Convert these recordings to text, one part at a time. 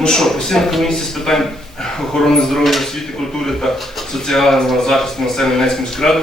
Ну що, постійна комісія з питань охорони здоров'я, освіти, культури та соціального захисту населення Нецької міської ради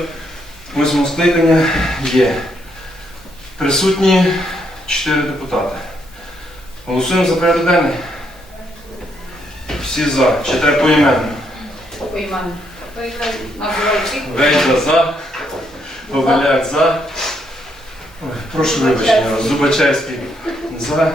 восьмого скликання є. Присутні чотири депутати. Голосуємо за порядок денний. Всі за. Чи треба поіменно? Поіменно. Вейда за, Коваляк за. Ой, прошу вибачення, Зубачевський за,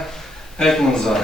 Гетьман за.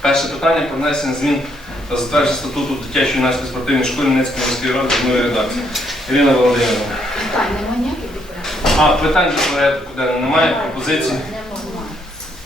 Перше питання про внесення змін та затвердження статуту дитячої юнацької спортивної школи Нецької міської ради з нової редакції. Ірина Володимирівна. Питань нема ніяких питань? А, питань до порядку денного немає, пропозицій.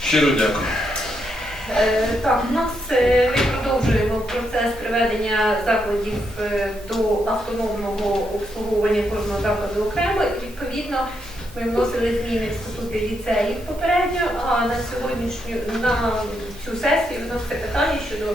Щиро дякую. Е, Так, у нас е, ми продовжуємо процес приведення закладів е, до автономного обслуговування кожного закладу окремо. І відповідно ми вносили зміни в статути ліцеїв попередньо, а на сьогоднішню на цю сесію вноситься питання щодо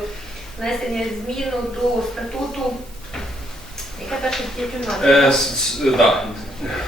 внесення зміну до статуту. Яка перша Е, с- с- да.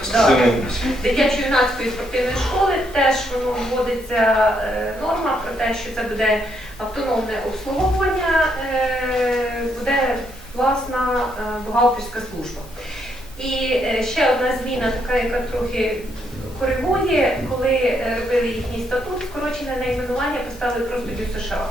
Спортивний комісія. дитячо-юнацької спортивної школи теж воно вводиться е, норма про те, що це буде автономне обслуговування, е, буде власна е, бухгалтерська служба. І е, ще одна зміна, така, яка трохи коригує, коли е, робили їхній статут, скорочене найменування поставили просто ДЮСШ. США.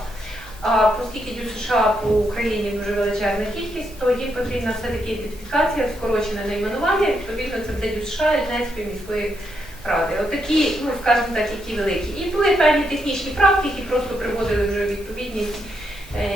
А оскільки ДЮСШ США по Україні дуже величезна кількість, то їм потрібна все-таки ідентифікація, скорочене найменування, відповідно це буде ДЮСШ США Ільнецької міської ради. Отакі, ну скажімо так, які великі. І були певні технічні правки, які просто приводили вже відповідність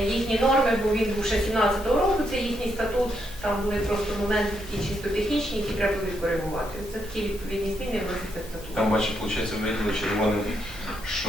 їхні норми, бо він був ще 17-го року, це їхній статут, там були просто моменти такі чисто технічні, які треба було відкоригувати. Це такі відповідні зміни вносяться в статут. Там бачу, виходить, виділи червоним, що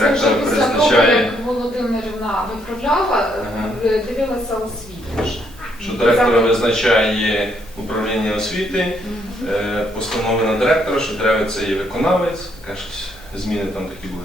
Це вже директор після того, призначає, як Володимирівна виправляла, Ага. е, дивилася освіту вже. що директора визначає управління освіти, е, постанови на директора, що треба це є виконавець, таке щось, зміни там такі були.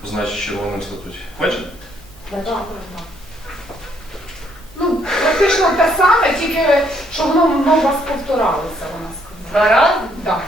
Позначить червоним в статуті. Бачите? Ну, практично те саме, тільки що воно вас повторалося, вона сказала. Два рази? Да.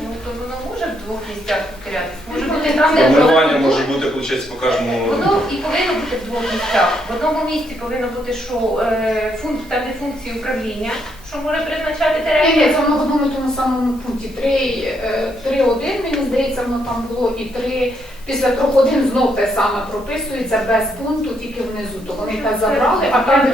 Ну то воно може в двох місцях повторятися. Може бути там, де Формулювання може бути, виходить, покажемо. Воно і повинно бути в двох місцях. В одному місці повинно бути, що е, функ, там де функції управління, що може призначати Ні, директор. ні, це воно в одному і тому самому пункті. Три, е, три один, мені здається, воно там було, і три, після трьох один знов те саме прописується без пункту, тільки внизу. То вони те забрали, а там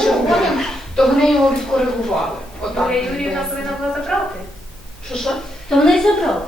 червоним, то вони його відкоригували. Отак. Юлія Юріївна повинна була забрати. Що що? То вони забрали.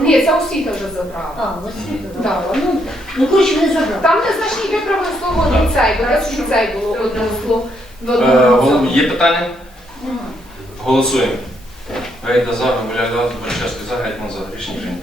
Ні, це освіта вже забрала. А, освіта. Ну, ну коротше, вони забрали. Там незначні виправили слово Так. ліцей, бо десь ліцей було одне слово. в Е, гол- Є питання? Голосуємо. Вейда за, Гуляй за, Борчевський за, Гетьман за. Рішення прийнято.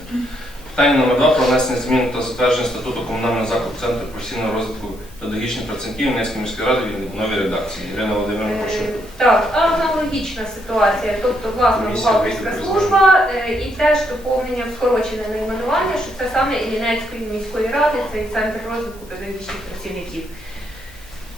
Питання номер два про внесення змін та затвердження статуту комунального закладу Центру професійного розвитку педагогічних працівників Нецької міської ради в новій редакції. Ірина Володимирівна, прошу. Е, Так, аналогічна ситуація, тобто власна Комісія бухгалтерська вийде, служба е, і теж доповнення в скорочене найменування, що це саме Іллінецької міської ради, це і центр розвитку педагогічних працівників.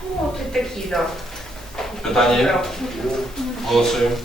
Ну, от і такі, так. Питання є? Голосуємо.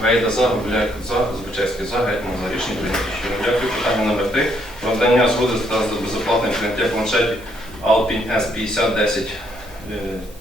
Вейда за, Гуляй за, Збичевський за, Гетьман за. Рішення прийнято. Щиро дякую. Питання номер три про надання згоди та за безоплатне прийняття планшетів Alpine S5010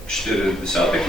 4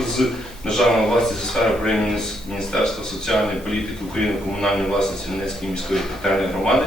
з державної власності зі сфери управління Міністерства соціальної політики України комунальної власності Донецької міської територіальної громади.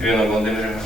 Ірина Володимирівна.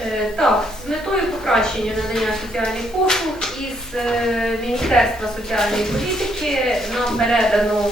Е, Так, з метою покращення надання соціальних послуг із е, Міністерства соціальної політики нам передано е,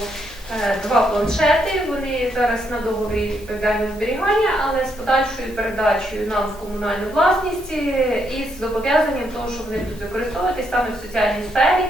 два планшети. Вони зараз на договорі відповідального зберігання, але з подальшою передачею нам в комунальну власність е, і з зобов'язанням того, що вони будуть використовуватись саме в соціальній сфері,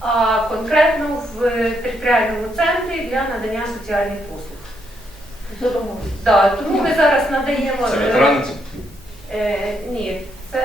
а конкретно в територіальному центрі для надання соціальних послуг. Так, тому ми зараз надаємо. Це е, ветерани? Е, ні, це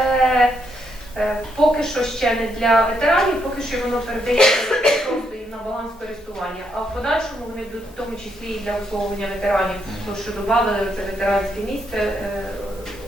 е, поки що ще не для ветеранів, поки що воно передається просто баланс користування. А в подальшому вони будуть в тому числі і для обслуговування ветеранів, то що додали це ветеранське місце е,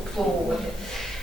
обслуговувати.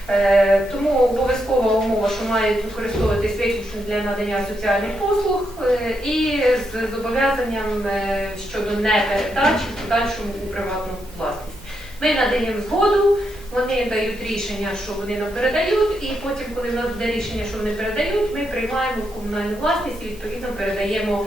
Е, тому обов'язкова умова, що мають використовуватись виключно для надання соціальних послуг е, і з зобов'язанням е, щодо непередачі в подальшому у приватну власність. Ми надаємо згоду, Вони дають рішення, що вони нам передають, і потім, коли в нас буде рішення, що вони передають, ми приймаємо комунальну власність і відповідно передаємо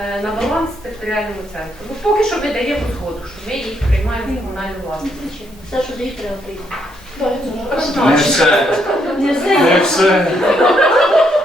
е, на баланс територіальному центру. Ну поки що ми даємо згоду, що ми їх приймаємо в комунальну власність. Все, що дають, треба приймати. Не все. Не все. Не все.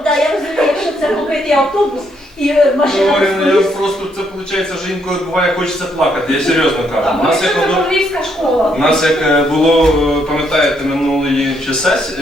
Да, я розумію, якщо це побитий автобус і е, машина. Я просто це виходить, що інколи буває, хочеться плакати. Я серйозно кажу. У нас як Львівська школа. У нас як е, було, е, пам'ятаєте, минулої чи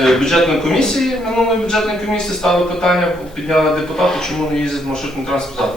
е, бюджетної комісії, минулої бюджетної комісії стало питання, підняли депутати, чому не їздять маршрутний транспорт.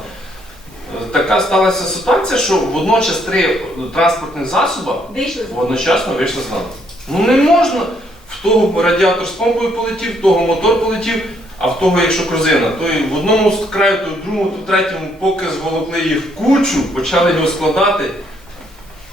Е, Така сталася ситуація, що водночас три транспортних засоба Вийшли одночасно вийшли з ладу. Ну не можна. В того радіатор з помпою полетів, в того мотор полетів, а в того, якщо корзина, то і в одному з краю, то в другому, то в третьому, поки зволокли їх в кучу, почали його складати.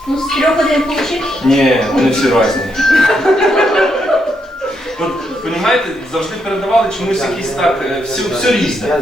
Ну, з трьох один получив. Ні, вони всі різні. От, розумієте, завжди передавали чомусь якісь так, е, все, все різне.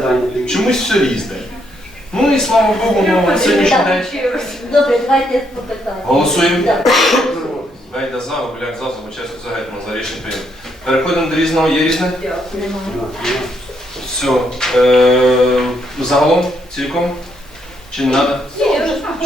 Чомусь все різне. Ну і слава Богу, на сьогоднішній день. Добре, давайте попитаємо. Голосуємо. Да. Гайда за, Гуляк за, Забочевський за, Гетьман за рішення прийнято. Переходимо до різного. Є різне? Все. Е, загалом, цілком? Чи не треба?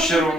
Щиро.